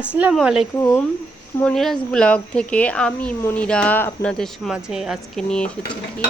আসসালামু আলাইকুম। মনিরাজ ব্লগ থেকে আমি মনিরা আপনাদের মাঝে আজকে নিয়ে এসেছি কি?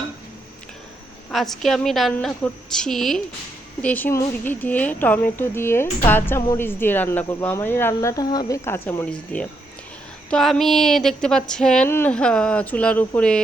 আজকে আমি রান্না করছি দেশি মুরগি দিয়ে, টমেটো দিয়ে কাঁচা মরিচ দিয়ে রান্না করব। আমার এই রান্নাটা হবে কাঁচা মরিচ দিয়ে। তো আমি দেখতে পাচ্ছেন চুলার উপরে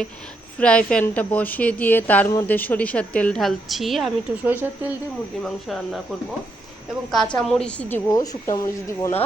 ফ্রাই প্যানটা বসিয়ে দিয়ে তার মধ্যে সরিষার তেল ঢালছি। আমি তো সরিষার তেল দিয়ে মুরগির মাংস রান্না করব এবং কাঁচা মরিচ দিব, শুকনো মরিচ দিব না।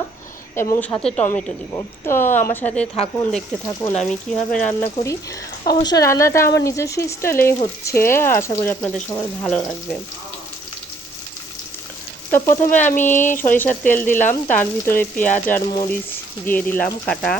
এবং সাথে টমেটো দিব। তো আমার সাথে থাকুন, দেখতে থাকুন আমি কীভাবে রান্না করি। অবশ্য রান্নাটা আমার নিজস্ব স্টাইলেই হচ্ছে, আশা করি আপনাদের সবার ভালো লাগবে। তো প্রথমে আমি সরিষার তেল দিলাম, তার ভিতরে পেঁয়াজ আর মরিচ দিয়ে দিলাম কাটা।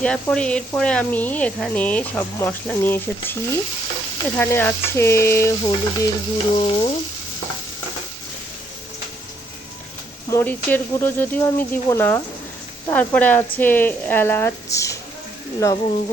দেওয়ার পরে এরপরে আমি এখানে সব মশলা নিয়ে এসেছি। এখানে আছে হলুদের গুঁড়ো মরিচের গুঁড়ো যদিও আমি দিব না। তারপরে আছে এলাচ, লবঙ্গ,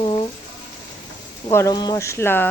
গরম মশলা,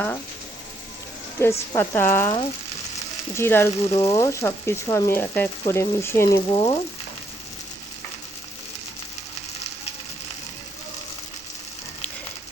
তেজপাতা, জিরার গুঁড়ো সব কিছু আমি এক এক করে মিশিয়ে নেব।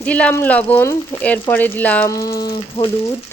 দিলাম লবণ, এরপরে দিলাম হলুদ।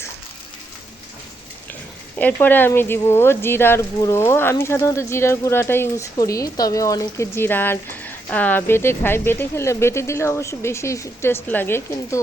এরপরে আমি দিব জিরার গুঁড়ো। আমি সাধারণত জিরার গুঁড়াটা ইউজ করি, তবে অনেকে জিরার বেটে খায়। বেটে খেলে, বেটে দিলে অবশ্য বেশি টেস্ট লাগে, কিন্তু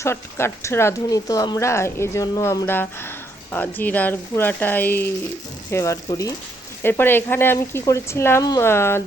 শর্টকাট রাঁধুনি তো আমরা, এজন্য আমরা জিরার গুঁড়াটাই ফেভার করি। এরপরে এখানে আমি কি করেছিলাম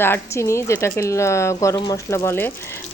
দারচিনি, যেটাকে গরম মশলা বলে।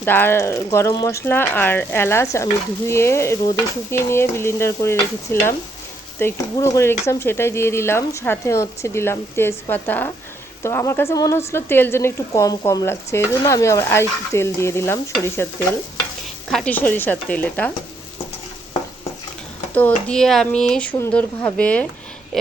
দার, গরম মশলা আর এলাচ আমি ধুয়ে রোদে শুকিয়ে নিয়ে ব্লিন্ডার করে রেখেছিলাম। তো একটু গুঁড়ো করে রেখেছিলাম সেটাই দিয়ে দিলাম। সাথে হচ্ছে দিলাম তেজপাতা। তো আমার কাছে মনে হচ্ছিল তেল যেন একটু কম কম লাগছে। এই জন্য আমি আবার আর একটু তেল দিয়ে দিলাম সরিষার তেল। খাঁটি সরিষার তেল এটা। তো দিয়ে আমি সুন্দরভাবে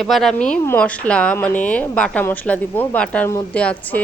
এবার আমি মশলা মানে বাটা মশলা দিব। বাটার মধ্যে আছে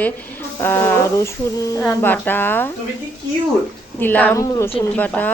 রসুন বাটা দিলাম রসুন বাটা।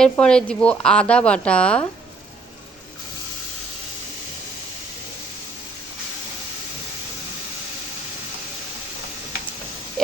এরপরে দিব আদা বাটা।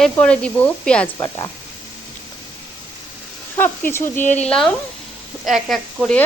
এরপরে দিব পেঁয়াজ বাটা। সব কিছু দিয়ে দিলাম, এক এক করে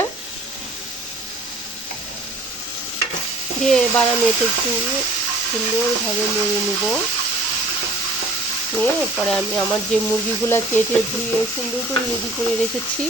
দিয়ে এবার আমি এটা একটু সুন্দরভাবে নেড়ে নেব। নিয়ে এরপরে আমি আমার যে মুরগিগুলো কেটে ধুয়ে সুন্দর করে রেডি করে রেখেছি।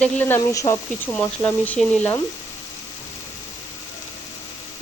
দেখলেন আমি সব কিছু মশলা মিশিয়ে নিলাম।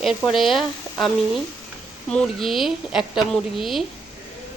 এরপরে আমি মুরগি, একটা মুরগি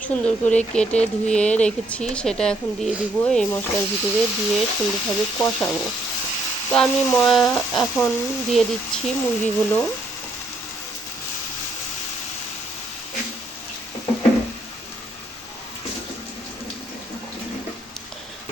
সুন্দর করে কেটে ধুয়ে রেখেছি, সেটা এখন দিয়ে দিব, এই মশলার ভিতরে দিয়ে সুন্দরভাবে কষাবো। তো আমি এখন দিয়ে দিচ্ছি মুরগিগুলো।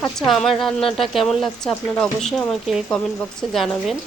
আচ্ছা আমার রান্নাটা কেমন লাগছে আপনারা অবশ্যই আমাকে কমেন্ট বক্সে জানাবেন।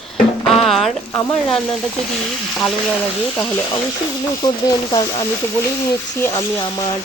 আর আমার রান্নাটা যদি ভালো না লাগে, তাহলে অবশ্যই ভুলে করবেন, কারণ আমি তো বলেই নিয়েছি, আমি আমার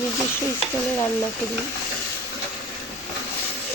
নিজস্ব স্টাইলে রান্না করি।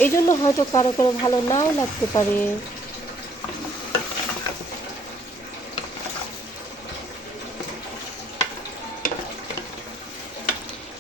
এই জন্য হয়তো কারও কারও ভালো নাও লাগতে পারে।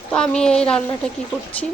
তো আমি এই রান্নাটা কি করছি?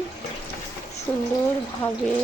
সুন্দরভাবে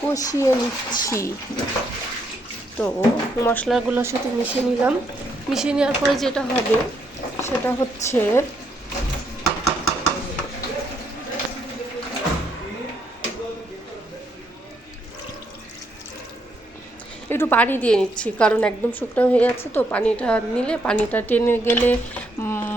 কষিয়ে নিচ্ছি। তো মশলাগুলোর সাথে মিশিয়ে নিলাম। মিশিয়ে নেওয়ার পরে যেটা হবে সেটা হচ্ছে একটু পানি দিয়ে নিচ্ছি, কারণ একদম শুকনো হয়ে যাচ্ছে তো পানিটা নিলে, পানিটা টেনে গেলে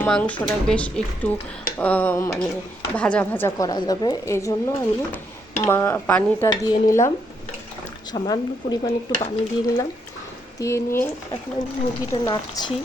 মাংসটা বেশ একটু মানে ভাজা ভাজা করা যাবে। এই জন্য আমি মা, পানিটা দিয়ে নিলাম। সামান্য পরিমাণ একটু পানি দিয়ে নিলাম। দিয়ে নিয়ে এখন আমি মুরগিটা নাড়ছি।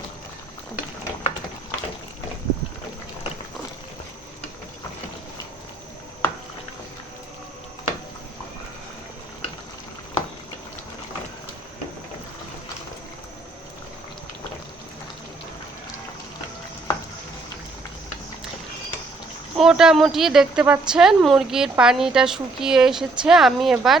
মোটামুটি দেখতে পাচ্ছেন, মুরগির পানিটা শুকিয়ে এসেছে। আমি এবার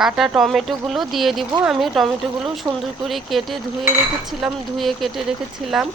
কাটা টমেটোগুলো দিয়ে দিব। আমি টমেটোগুলো সুন্দর করে কেটে ধুয়ে রেখেছিলাম, ধুয়ে কেটে রেখেছিলাম।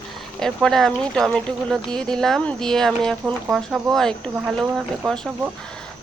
এরপরে আমি টমেটোগুলো দিয়ে দিলাম। দিয়ে আমি এখন কষাবো আর একটু ভালোভাবে কষাবো।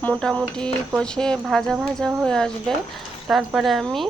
মোটামুটি কষে ভাজা ভাজা হয়ে আসবে। তারপরে আমি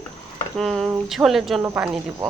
ঝোলের জন্য পানি দিব।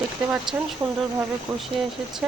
দেখতে পাচ্ছেন সুন্দরভাবে কষিয়ে এসেছে।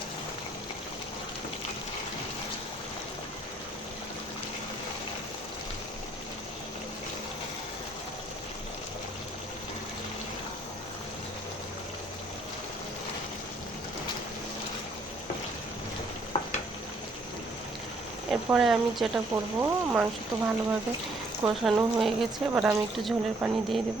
এরপরে আমি যেটা করব, মাংস তো ভালোভাবে কষানো হয়ে গেছে, এবার আমি একটু ঝোলের পানি দিয়ে দেব।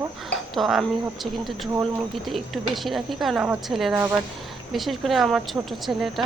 তো আমি হচ্ছে কিন্তু ঝোল মুরগিতে একটু বেশি রাখি, কারণ আমার ছেলেরা আবার, বিশেষ করে আমার ছোট ছেলেটা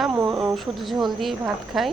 শুধু ঝোল দিয়ে ভাত খায়।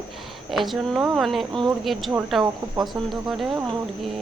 এই জন্য মানে মুরগির ঝোলটাও খুব পছন্দ করে, মুরগি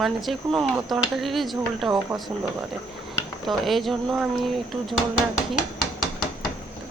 মানে যে কোনো তরকারিরই ঝোলটাও পছন্দ করে। তো এই জন্য আমি একটু ঝোল রাখি তো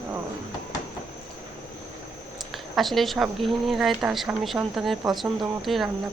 আসলে সব গৃহিণীরাই তার স্বামী সন্তানের পছন্দ মতোই রান্না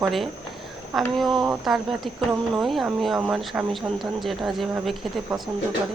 করে আমিও তার ব্যতিক্রম নই আমি আমার স্বামী সন্তান যেটা যেভাবে খেতে পছন্দ করে,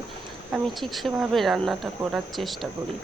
আমি ঠিক সেভাবে রান্নাটা করার চেষ্টা করি।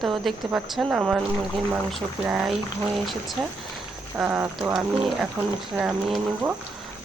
তো দেখতে পাচ্ছেন, আমার মুরগির মাংস প্রায় হয়ে এসেছে। তো আমি এখন নামিয়ে নিব।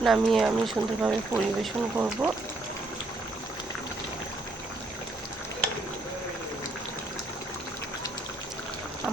নামিয়ে আমি সুন্দরভাবে পরিবেশন করব।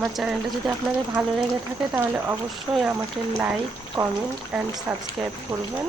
আমার চ্যানেলটা যদি আপনাদের ভালো লেগে থাকে, তাহলে অবশ্যই আমাকে লাইক কমেন্ট অ্যান্ড সাবস্ক্রাইব করবেন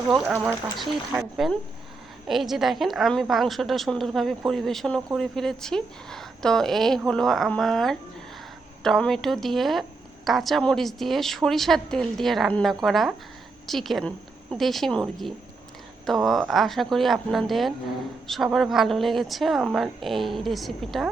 এবং আমার পাশেই থাকবেন। এই যে দেখেন, আমি মাংসটা সুন্দরভাবে পরিবেশনও করে ফেলেছি। তো এই হলো আমার টমেটো দিয়ে কাঁচা মরিচ দিয়ে, সরিষার তেল দিয়ে রান্না করা চিকেন, দেশি মুরগি। তো আশা করি আপনাদের সবার ভালো লেগেছে আমার এই রেসিপিটা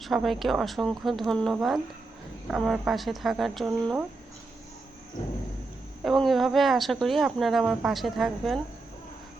সবাইকে অসংখ্য ধন্যবাদ আমার পাশে থাকার জন্য। এবং এভাবে আশা করি আপনারা আমার পাশে থাকবেন।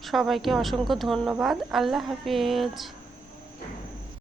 সবাইকে অসংখ্য ধন্যবাদ। আল্লাহ হাফিজ।